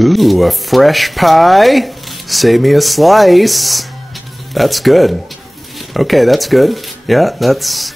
Ooh, a fresh pie. Save me a slice. That's good. Okay, that's good. Yeah, that's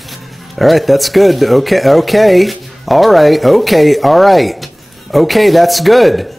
all right. That's good. Okay, okay. All right. Okay. All right. Okay, that's good.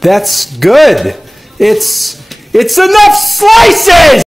That's good. It's it's enough slices.